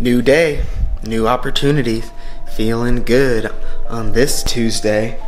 New day, new opportunities. Feeling good on this Tuesday.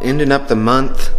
Ending up the month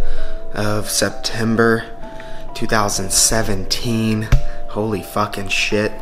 of September 2017. Holy fucking shit.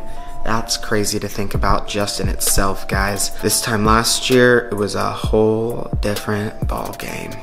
That's crazy to think about just in itself, guys. This time last year, it was a whole different ball game.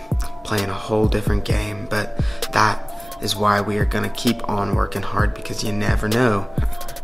Playing a whole different game, but that is why we are gonna keep on working hard because you never know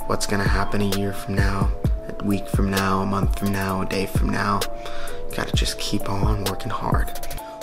what's gonna happen a year from now, week from now, a month from now, a day from now. You gotta just keep on working hard.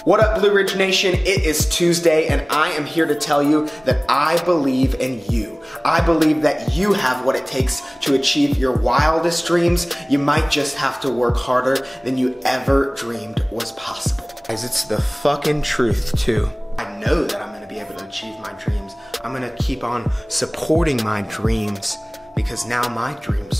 What up, Blue Ridge Nation? It is Tuesday, and I am here to tell you that I believe in you. I believe that you have what it takes to achieve your wildest dreams. You might just have to work harder than you ever dreamed was possible. Guys, it's the fucking truth, too. I know that I'm gonna be able to achieve my dreams. I'm gonna keep on supporting my dreams because now my dreams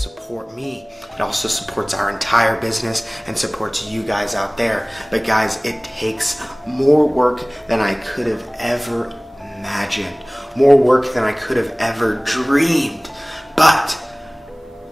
support me. It also supports our entire business and supports you guys out there. But guys, it takes more work than I could have ever imagined, more work than I could have ever dreamed. But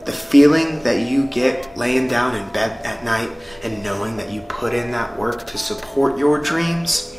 the feeling that you get laying down in bed at night and knowing that you put in that work to support your dreams,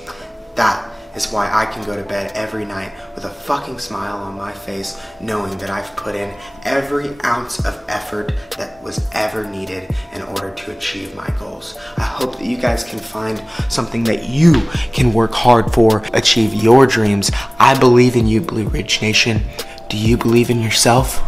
that is why I can go to bed every night with a fucking smile on my face, knowing that I've put in every ounce of effort that was ever needed in order to achieve my goals. I hope that you guys can find something that you can work hard for, achieve your dreams. I believe in you, Blue Ridge Nation. Do you believe in yourself?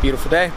Beautiful day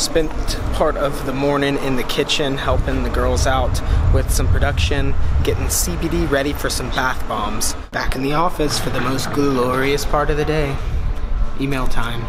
spent part of the morning in the kitchen helping the girls out with some production, getting CBD ready for some bath bombs. Back in the office for the most glorious part of the day, email time.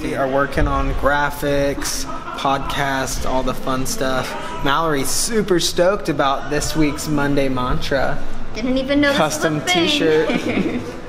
They are working on graphics, podcasts, all the fun stuff. Mallory's super stoked about this week's Monday mantra. Didn't even know Custom t-shirt.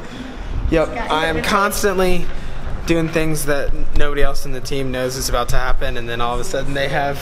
Yep, I am constantly doing things that nobody else in the team knows is about to happen, and then all of a sudden they have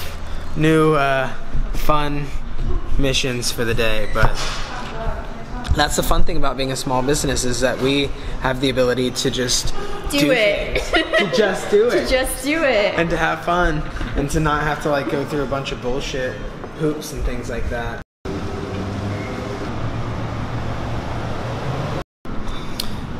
new uh, fun missions for the day. But that's the fun thing about being a small business is that we have the ability to just Do it. to just do it, to Just do it. and to have fun, and to not have to like go through a bunch of bullshit hoops and things like that.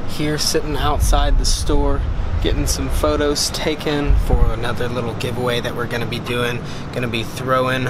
Here, sitting outside the store, getting some photos taken for another little giveaway that we're going to be doing. Going to be throwing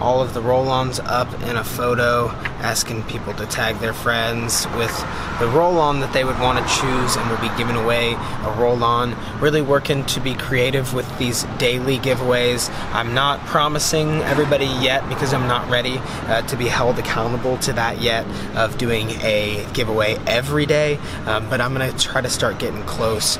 all of the roll-ons up in a photo, asking people to tag their friends with the roll-on that they would want to choose, and we'll be giving away a roll-on. Really working to be creative with these daily giveaways. I'm not promising everybody yet because I'm not ready uh, to be held accountable to that yet of doing a giveaway every day, um, but I'm gonna try to start getting close.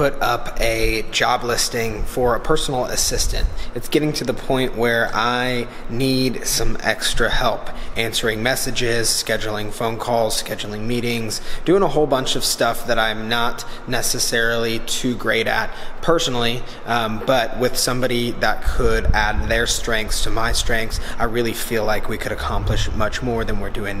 Put up a job listing for a personal assistant. It's getting to the point where I need some extra help answering messages, scheduling phone calls, scheduling meetings, doing a whole bunch of stuff that I'm not necessarily too great at personally, um, but with somebody that could add their strengths to my strengths, I really feel like we could accomplish much more than we're doing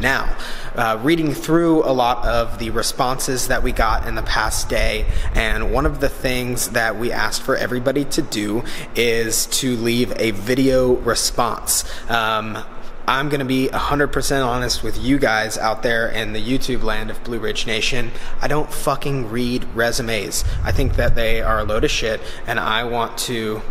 now. Uh, reading through a lot of the responses that we got in the past day, and one of the things that we asked for everybody to do is to leave a video response. Um, I'm going to be 100% honest with you guys out there in the YouTube land of Blue Ridge Nation. I don't fucking read resumes. I think that they are a load of shit, and I want to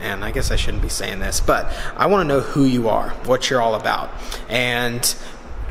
and I guess I shouldn't be saying this, but I want to know who you are, what you're all about. And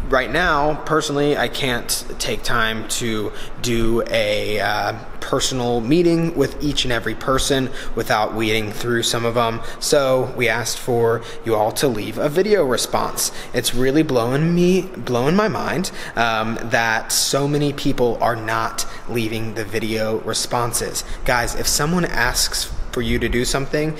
right now, personally, I can't take time to do a uh, personal meeting with each and every person without weeding through some of them. So we asked for you all to leave a video response. It's really blowing me, blowing my mind um, that so many people are not leaving the video responses. Guys, if someone asks for you to do something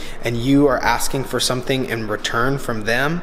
and you are asking for something in return from them,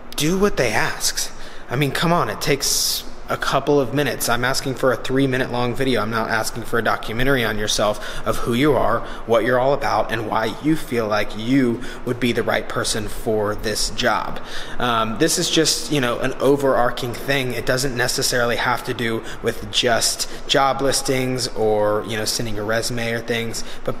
do what they ask. I mean, come on, it takes a couple of minutes. I'm asking for a three minute long video. I'm not asking for a documentary on yourself of who you are, what you're all about, and why you feel like you would be the right person for this job. Um, this is just, you know, an overarching thing. It doesn't necessarily have to do with just job listings or, you know, sending a resume or things. But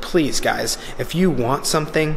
please, guys, if you want something,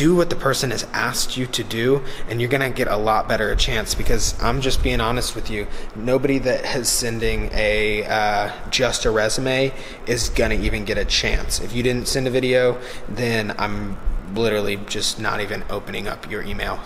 do what the person has asked you to do and you're gonna get a lot better a chance because i'm just being honest with you nobody that is sending a uh, just a resume is gonna even get a chance. If you didn't send a video then i'm literally just not even opening up your email.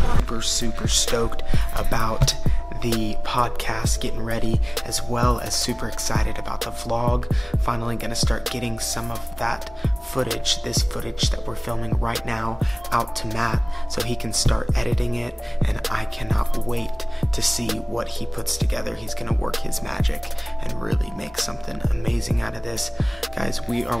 Super super stoked about the podcast getting ready, as well as super excited about the vlog. Finally, gonna start getting some of that footage, this footage that we're filming right now, out to Matt so he can start editing it. And I cannot wait to see what he puts together. He's gonna work his magic and really make something amazing out of this. Guys, we are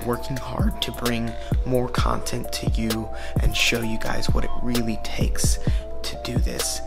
working hard to bring more content to you and show you guys what it really takes to do this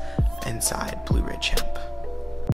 inside Blue Ridge Hemp.